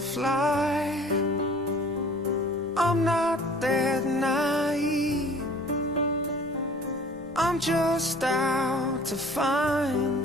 fly. I'm not that naive. I'm just out to find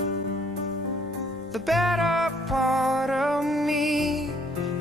the better part of me.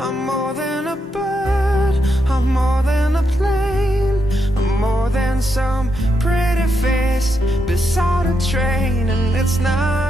I'm more than a bird, I'm more than a plane, I'm more than some pretty face beside a train, and it's not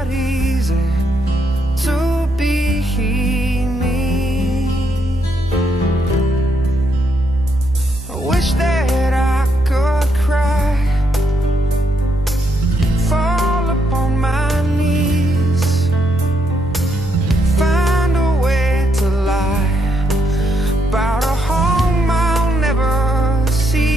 about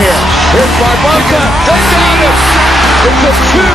here? Here's Barbosa. They got him. It's a two.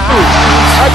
A